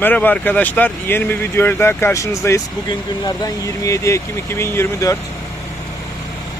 Merhaba arkadaşlar. Yeni bir videoyla daha karşınızdayız. Bugün günlerden 27 Ekim 2024.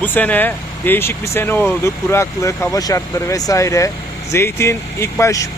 Bu sene değişik bir sene oldu. Kuraklık, hava şartları vesaire. Zeytin ilk baş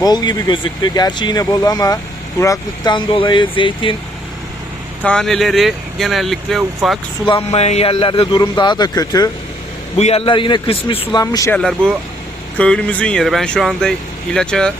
bol gibi gözüktü. Gerçi yine bol ama kuraklıktan dolayı zeytin taneleri genellikle ufak. Sulanmayan yerlerde durum daha da kötü. Bu yerler yine kısmi sulanmış yerler. Bu köylümüzün yeri. Ben şu anda ilaça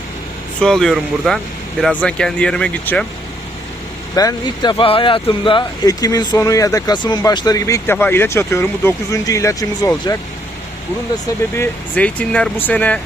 su alıyorum buradan. Birazdan kendi yerime gideceğim. Ben ilk defa hayatımda Ekim'in sonu ya da Kasım'ın başları gibi ilk defa ilaç atıyorum. Bu 9. ilaçımız olacak. Bunun da sebebi zeytinler bu sene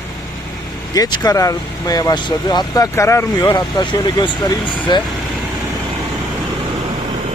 geç kararmaya başladı. Hatta kararmıyor. Hatta şöyle göstereyim size.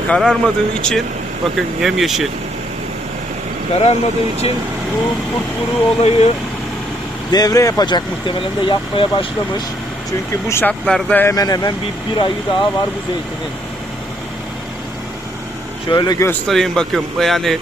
Kararmadığı için bakın yemyeşil. Kararmadığı için bu kurt olayı devre yapacak muhtemelen de yapmaya başlamış. Çünkü bu şartlarda hemen hemen bir, bir ayı daha var bu zeytinin. Şöyle göstereyim bakın. Yani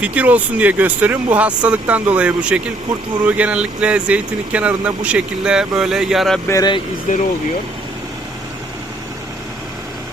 fikir olsun diye gösteriyorum. Bu hastalıktan dolayı bu şekil. Kurt vuruğu genellikle zeytinin kenarında bu şekilde böyle yara bere izleri oluyor.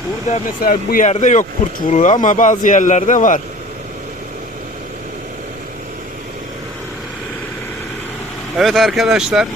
Burada mesela bu yerde yok kurt vuruğu ama bazı yerlerde var. Evet arkadaşlar.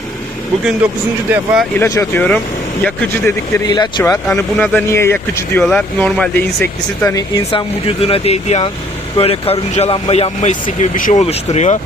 Bugün 9. defa ilaç atıyorum. Yakıcı dedikleri ilaç var. Hani buna da niye yakıcı diyorlar? Normalde insektisit hani insan vücuduna değdiği an böyle karıncalanma, yanma hissi gibi bir şey oluşturuyor.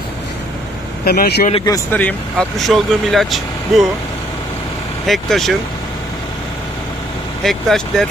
Hemen şöyle göstereyim. Atmış olduğum ilaç bu. Hektaş'ın Hektaş Der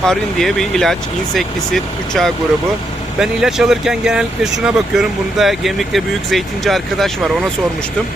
Harin diye bir ilaç. İnsektisit 3A grubu. Ben ilaç alırken genellikle şuna bakıyorum. Bunda Gemlik'te büyük zeytinci arkadaş var. Ona sormuştum.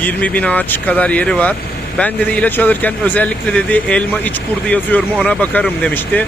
20 bin ağaç kadar yeri var. Ben dedi ilaç alırken özellikle dedi elma iç kurdu yazıyor mu ona bakarım demişti.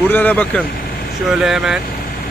Burada da bakın şöyle hemen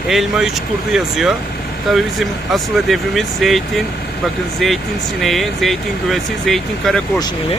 elma iç kurdu yazıyor. Tabii bizim asıl hedefimiz zeytin. Bakın zeytin sineği, zeytin güvesi, zeytin kara korşinili.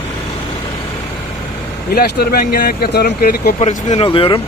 İlaçları ben genellikle Tarım Kredi Kooperatifinden alıyorum.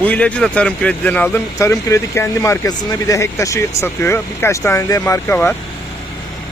Bu ilacı da Tarım Kredi'den aldım. Tarım Kredi kendi markasını bir de Hektaş'ı satıyor. Birkaç tane de marka var.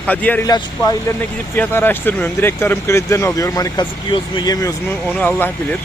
Ha diğer ilaç bayilerine gidip fiyat araştırmıyorum. Direkt Tarım Kredi'den alıyorum. Hani kazık yiyoruz mu yemiyoruz mu onu Allah bilir.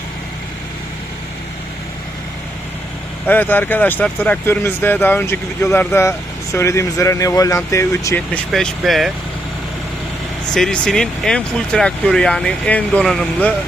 Evet arkadaşlar traktörümüzde daha önceki videolarda söylediğim üzere Nevoland T375B serisinin en full traktörü yani en donanımlı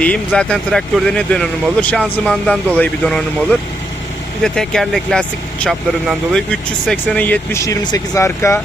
diyeyim. Zaten traktörde ne donanım olur? Şanzımandan dolayı bir donanım olur. Bir de tekerlek lastik çaplarından dolayı 380'e 70-28 arka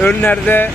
önlerde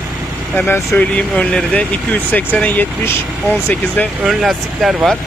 hemen söyleyeyim önleri de 280'e 70 18'de ön lastikler var.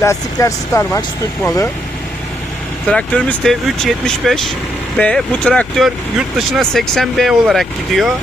Lastikler Starmax Türk malı. Traktörümüz T375B. Bu traktör yurt dışına 80B olarak gidiyor.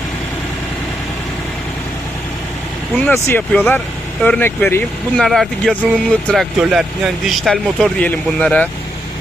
Bunu nasıl yapıyorlar? Örnek vereyim. Bunlar artık yazılımlı traktörler. Yani dijital motor diyelim bunlara.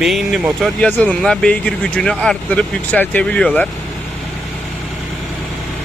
Beyinli motor. Yazılımla beygir gücünü arttırıp yükseltebiliyorlar.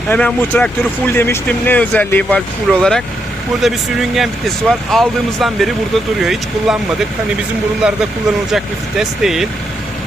Hemen bu traktörü full demiştim. Ne özelliği var full olarak? Burada bir sürüngen vitesi var. Aldığımızdan beri burada duruyor. Hiç kullanmadık. Hani bizim buralarda kullanılacak bir vites değil.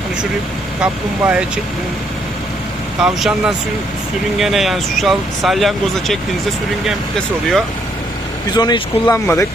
Hani şunu kaplumbağaya çektim. Tavşandan sür- sürüngene yani şu sal- salyangoza çektiğinizde sürüngen vites oluyor. Biz onu hiç kullanmadık.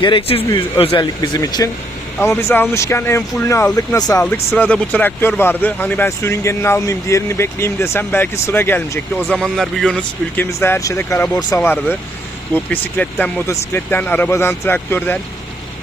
Gereksiz bir özellik bizim için. Ama biz almışken en fullünü aldık. Nasıl aldık? Sırada bu traktör vardı. Hani ben sürüngenini almayayım, diğerini bekleyeyim desem belki sıra gelmeyecekti. O zamanlar biliyorsunuz ülkemizde her şeyde kara borsa vardı. Bu bisikletten, motosikletten, arabadan, traktörden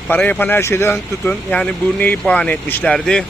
para yapan her şeyden tutun. Yani bu neyi bahane etmişlerdi?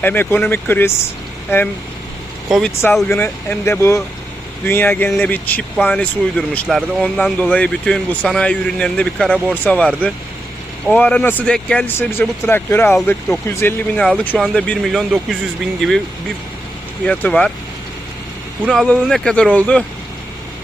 Hem ekonomik kriz, hem Covid salgını hem de bu dünya geneline bir çip bahanesi uydurmuşlardı. Ondan dolayı bütün bu sanayi ürünlerinde bir kara borsa vardı. O ara nasıl denk geldiyse bize bu traktörü aldık. 950 bini aldık. Şu anda 1 milyon 900 bin gibi bir fiyatı var. Bunu alalı ne kadar oldu?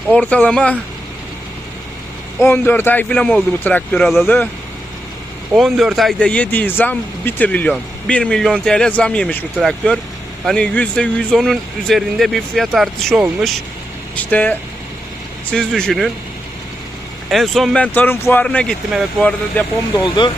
Ortalama 14 ay falan oldu bu traktörü alalı. 14 ayda yediği zam 1 trilyon. 1 milyon TL zam yemiş bu traktör. Hani %110'un üzerinde bir fiyat artışı olmuş. İşte siz düşünün. En son ben tarım fuarına gittim. Evet bu arada depom doldu.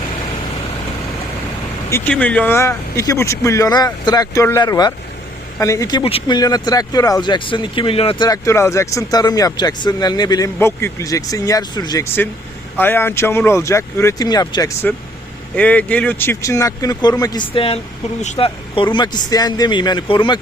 2 milyona, 2,5 milyona traktörler var. Hani iki buçuk milyona traktör alacaksın, 2 milyona traktör alacaksın, tarım yapacaksın, yani ne bileyim bok yükleyeceksin, yer süreceksin, ayağın çamur olacak, üretim yapacaksın. E, geliyor çiftçinin hakkını korumak isteyen kuruluşlar, korumak isteyen demeyeyim yani korumak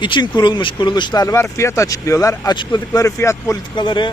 için kurulmuş kuruluşlar var. Fiyat açıklıyorlar. Açıkladıkları fiyat politikaları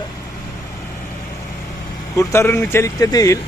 kurtarır nitelikte değil.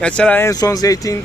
Mesela en son zeytin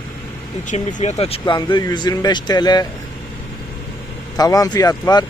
için bir fiyat açıklandı. 125 TL tavan fiyat var.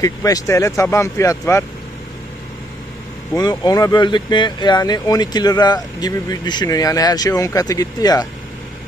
45 TL taban fiyat var. Bunu ona böldük mü yani 12 lira gibi bir düşünün. Yani her şey 10 katı gitti ya.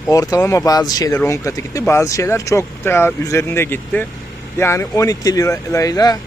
Ortalama bazı şeyler 10 katı gitti. Bazı şeyler çok daha üzerinde gitti. Yani 12 lirayla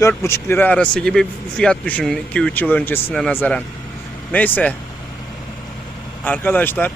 4,5 lira arası gibi bir fiyat düşünün 2-3 yıl öncesine nazaran. Neyse. Arkadaşlar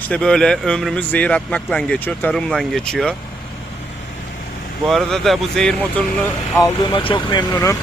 işte böyle ömrümüz zehir atmakla geçiyor, tarımla geçiyor. Bu arada da bu zehir motorunu aldığıma çok memnunum.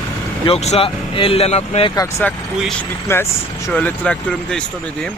Yoksa elle atmaya kalksak bu iş bitmez. Şöyle traktörümü de istop edeyim.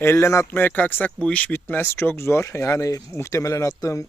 Elle atmaya kalksak bu iş bitmez. Çok zor. Yani muhtemelen attığım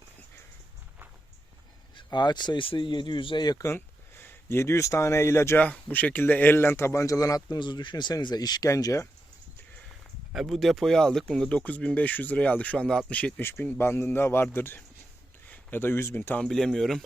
ağaç sayısı 700'e yakın. 700 tane ilaca bu şekilde elle tabancadan attığımızı düşünsenize işkence. E, bu depoyu aldık. Bunu da 9500 liraya aldık. Şu anda 60-70 bin bandında vardır. Ya da 100 bin tam bilemiyorum.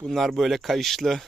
Bunlar böyle kayışlı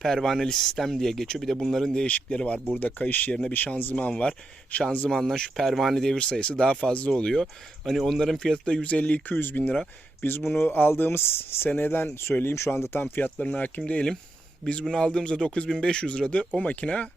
pervaneli sistem diye geçiyor. Bir de bunların değişikleri var. Burada kayış yerine bir şanzıman var. Şanzımandan şu pervane devir sayısı daha fazla oluyor. Hani onların fiyatı da 150-200 bin lira. Biz bunu aldığımız seneden söyleyeyim. Şu anda tam fiyatlarına hakim değilim. Biz bunu aldığımızda 9500 liradı. O makine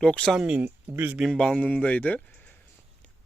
90 bin, 100 bin bandındaydı.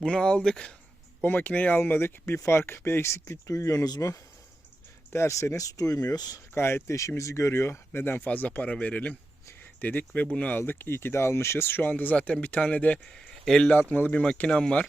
Bunu aldık. O makineyi almadık. Bir fark, bir eksiklik duyuyorsunuz mu? Derseniz duymuyoruz. Gayet de işimizi görüyor. Neden fazla para verelim dedik ve bunu aldık. İyi ki de almışız. Şu anda zaten bir tane de 50 atmalı bir makinem var.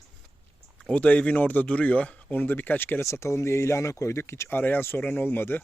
O da evin orada duruyor. Onu da birkaç kere satalım diye ilana koyduk. Hiç arayan soran olmadı.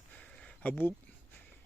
Ha bu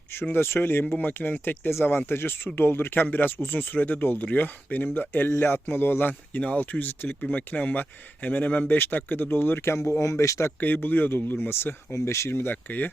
şunu da söyleyeyim bu makinenin tek dezavantajı su doldururken biraz uzun sürede dolduruyor. Benim de 50 atmalı olan yine 600 litrelik bir makinem var. Hemen hemen 5 dakikada doldururken bu 15 dakikayı buluyor doldurması. 15-20 dakikayı.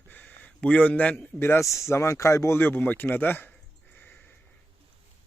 Bu yönden biraz zaman kaybı oluyor bu makinede.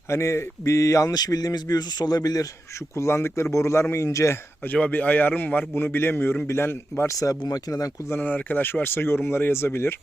Hani bir yanlış bildiğimiz bir husus olabilir. Şu kullandıkları borular mı ince? Acaba bir ayarı mı var? Bunu bilemiyorum. Bilen varsa bu makineden kullanan arkadaş varsa yorumlara yazabilir.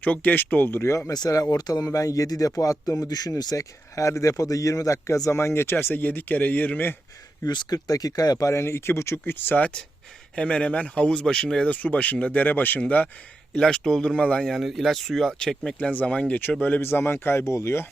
Çok geç dolduruyor. Mesela ortalama ben 7 depo attığımı düşünürsek her depoda 20 dakika zaman geçerse 7 kere 20 140 dakika yapar. Yani 2,5-3 saat hemen hemen havuz başında ya da su başında, dere başında ilaç doldurmalan yani ilaç suyu çekmekle zaman geçiyor. Böyle bir zaman kaybı oluyor.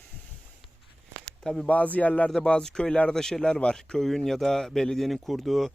Tabi bazı yerlerde bazı köylerde şeyler var. Köyün ya da belediyenin kurduğu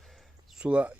sula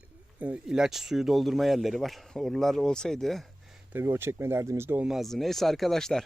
ilaç suyu doldurma yerleri var. Oralar olsaydı Tabii o çekme derdimiz de olmazdı. Neyse arkadaşlar.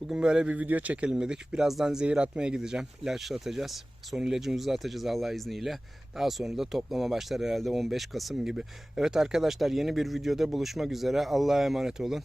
Bugün böyle bir video çekelim dedik. Birazdan zehir atmaya gideceğim. İlaç atacağız. Son ilacımızı atacağız Allah izniyle. Daha sonra da toplama başlar herhalde 15 Kasım gibi. Evet arkadaşlar yeni bir videoda buluşmak üzere. Allah'a emanet olun.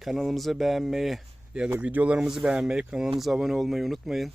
Kanalımızı beğenmeyi ya da videolarımızı beğenmeyi, kanalımıza abone olmayı unutmayın.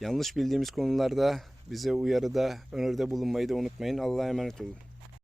Yanlış bildiğimiz konularda bize uyarıda, öneride bulunmayı da unutmayın. Allah'a emanet olun.